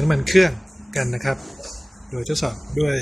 น้ำมันเครื่องกันนะครับ โดยทดสอบด้วย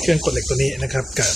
เครื่องกดเหล็กตัวนี้นะครับ กับ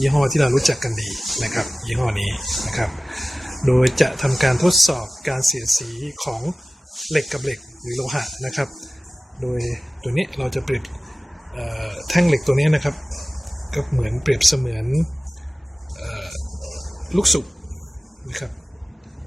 ยี่ห้อที่เรารู้จักกันดีนะครับ ยี่ห้อนี้นะครับ โดยจะทำการทดสอบการเสียดสีของเหล็กกับเหล็กหรือโลหะนะครับ โดยตัวนี้เราจะเปรียบแท่งเหล็กตัวนี้นะครับ ก็เหมือนเปรียบเสมือนลูกสุกนะครับ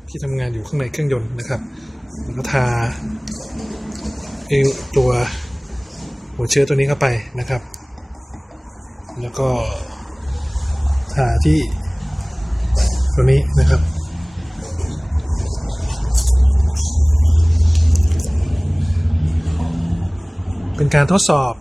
ที่ทำงานอยู่ข้างในเครื่องยนต์นะครับแล้วก็ทา ตัวหัวเชื้อตัวนี้เข้าไปนะครับ แล้วก็ทาที่ตัวนี้นะครับเป็นการทดสอบ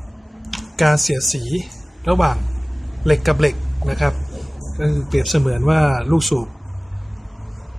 การเสียดสีระหว่างเหล็กกับเหล็กนะครับก็คือเปรียบเสมือนว่าลูกสูบ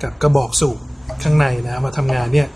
กับกระบอกสูบ ข้างในนะมาทำงานเนี่ย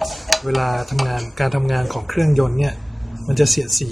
เวลาทำงานการทำงานของเครื่องยนต์เนี่ยมันจะเสียดสี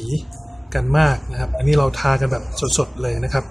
กันมากนะครับ อันนี้เราทากันแบบสดๆเลยนะครับ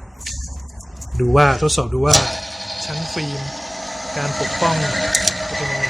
ดูว่าทดสอบดูว่าชั้นฟิล์มการปกป้องจะเป็นยังไง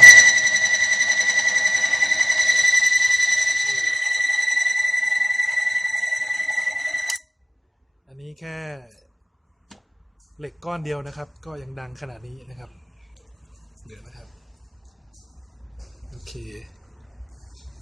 อันนี้แค่เหล็กก้อนเดียวนะครับ ก็ยังดังขนาดนี้นะครับเหลือนะครับ เค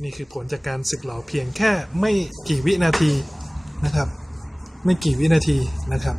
นี่คือผลจากการสึกหลอเพียงแค่ไม่กี่วินาทีนะครับ ไม่กี่วินาทีนะครับ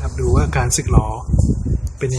ครับดูว่าการสึกหลอเป็น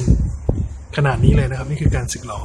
ขนาดนี้เลยนะครับ นี่คือการสึกหลอ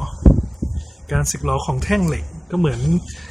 การสึกหลอของแท่งเหล็กก็เหมือน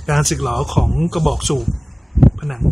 การสึกหลอของกระบอกสูบผนัง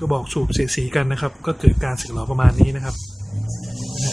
ก็บอกสูบเสียสีกันนะครับ ก็เกิดการสึกหรอประมาณนี้นะครับ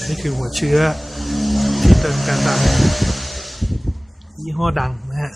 นี่คือหัวเชื้อที่เติมการตามยี่ห้อดังนะฮะ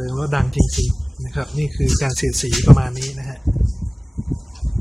เติมแล้วดังจริงๆนะครับ นี่คือการเสียดสีประมาณนี้นะฮะ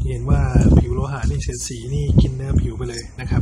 เห็นว่าผิวโลหะนี่เสียดสีนี่กินเนื้อผิวไปเลยนะครับ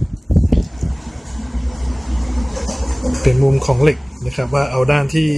เป็นมุมของเหล็กนะครับว่าเอาด้านที่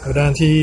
เอาด้านที่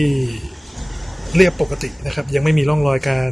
เรียบปกตินะครับ ยังไม่มีร่องรอยการ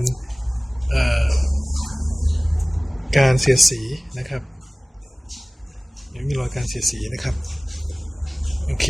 การเสียดสีนะครับยังไม่มีรอยการเสียดสีนะครับ โอเค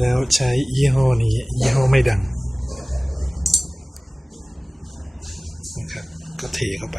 แล้วใช้ยี่ห้อนี้ยี่ห้อไม่ดังนะครับก็เทเข้าไป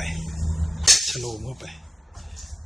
ชโลมเข้าไป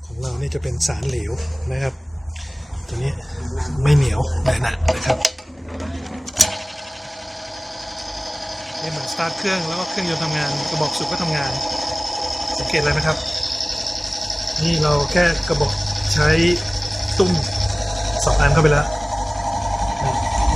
ของเรานี่จะเป็นสารเหลวนะครับ ตัวนี้ไม่เหนียวแต่หนักนะครับนี่เหมือนสตาร์ทเครื่องแล้วก็เครื่องยนต์ทำงานกระบอกสูบก็ทำงาน สังเกตเลยนะครับ นี่เราแค่กระบอกใช้ตุ้มสองอันเข้าไปแล้ว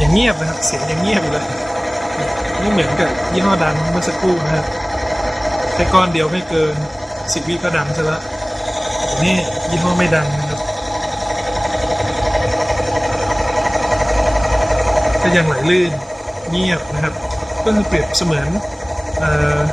ยังเงียบนะครับ เสียงยังเงียบอยู่เลยนี่เหมือนกับยี่ห้อดังเมื่อสักครู่นะครับแค่ก้อนเดียวไม่เกินสิบวิก็ดังซะล้วนี่ยี่ห้อไม่ดังนะครับก็ยังไหลลื่นเงียบนะครับ ก็คือเปรียบเสมือนอ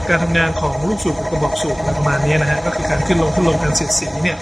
การทำงานของลูกสูบกับกระบอกสูบประมาณนี้นะฮะก็คือการขึ้นลงขึ้นลงการเสียดสีเนี่ย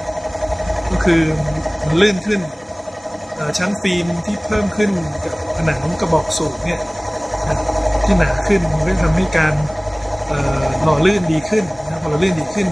ก็คือมันลื่นขึ้น ชั้นฟิล์มที่เพิ่มขึ้นกับผนังกระบอกสูบเนี่ยที่หนาขึ้นมันก็ทำให้การหล่อลื่นดีขึ้นนะพอหล่อลื่นดีขึ้น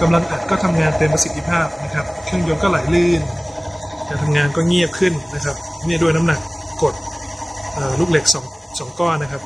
กำลังอัดก็ทำงานเต็มประสิทธิภาพนะครับ เครื่องยนต์ก็ไหลลื่นการทำงานก็เงียบขึ้นนะครับเนี่ยด้วยน้ำหนักกดลูกเหล็กสองสองก้อนนะครับ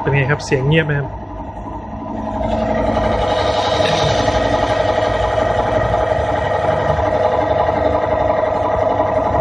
เป็นไงครับเสียงเงียบไหมครับ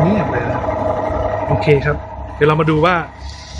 เงียบเลยนะครับ โอ เคครับ เดี๋ยวเรามาดูว่า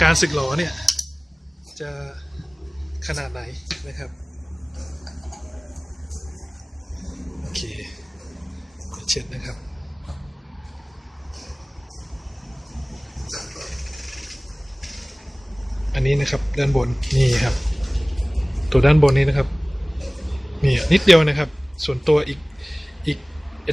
การสึกหลอเนี่ย จะขนาดไหนนะครับ โอเคเช็ดนะครับอันนี้นะครับด้านบนนี่ครับ ตัวด้านบนนี้นะครับนี่นิดเดียวนะครับ ส่วนตัวอีกอีก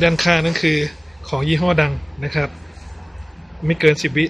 ด้านข้างนั่นคือของยี่ห้อดังนะครับ ไม่เกินสิบวิ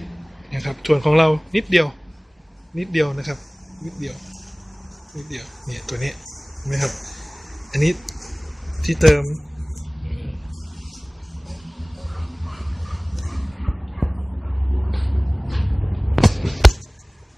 นะครับส่วนของเรานิดเดียว นิดเดียวนะครับ นิดเดียว นิดเดียวเนี่ยตัวนี้เห็นไหมครับ อันนี้ที่เติม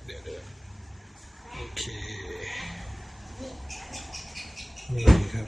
เดี๋ยวเดี๋ยวโอเค นี่ครับ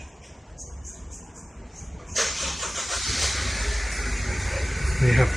นี่ครับ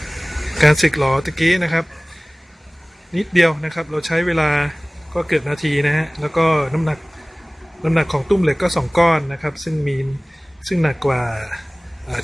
การสึกหลอตะกี้นะครับ นิดเดียวนะครับ เราใช้เวลาก็เกือบนาทีนะฮะแล้วก็น้ำหนักน้ำหนักของตุ้มเหล็กก็ 2 ก้อนนะครับ ซึ่งมีซึ่งหนักกว่า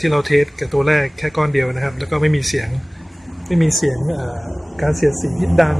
ที่เราเทสกับตัวแรกแค่ก้อนเดียวนะครับ แล้วก็ไม่มีเสียงไม่มีเสียงการเสียดสีที่ดัง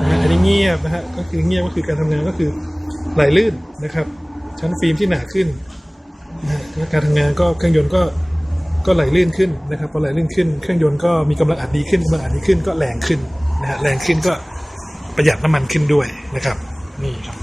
นะฮะอันนี้เงียบนะฮะก็คือเงียบก็คือการทำงานก็คือไหลลื่นนะครับ ชั้นฟิล์มที่หนาขึ้นนะการทำงานก็เครื่องยนต์ก็ ก็ไหลลื่นขึ้นนะครับพอไหลลื่นขึ้นเครื่องยนต์ก็มีกำลังอัดดีขึ้นกำลังอัดดีขึ้นก็แรงขึ้นนะฮะแรงขึ้นก็ประหยัดน้ำมันขึ้นด้วยนะครับนี่ครับ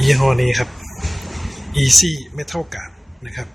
ยี่ห้อนี้ครับ Easy Metal Guard นะครับ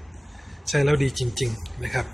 ใช้แล้วดีจริง ๆนะครับ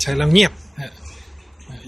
ใช้แล้วเงียบ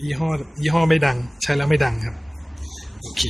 ยี่ห้อยี่ห้อไม่ดัง ใช้แล้วไม่ดังครับ โอเค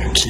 โอเค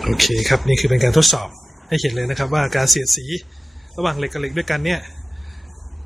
โอเคครับนี่คือเป็นการทดสอบให้เห็นเลยนะครับว่าการเสียดสีระหว่างเหล็กกับเหล็กด้วยกันเนี่ย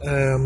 เอิ่ม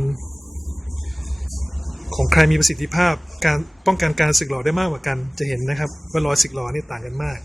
ของใครมีประสิทธิภาพการป้องกันการสึกหรอได้มากกว่ากันจะเห็นนะครับ ว่ารอยสึกหรอนี่ต่างกันมาก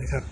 นะครับ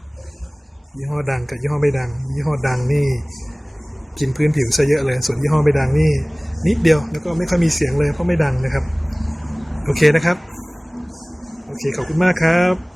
ยี่ห้อดังกับยี่ห้อไม่ดัง ยี่ห้อดังนี่กินพื้นผิวซะเยอะเลย ส่วนยี่ห้อไม่ดังนี่นิดเดียวแล้วก็ไม่ค่อยมีเสียงเลยเพราะไม่ดังนะครับ โอเคนะครับ โอเคขอบคุณมากครับ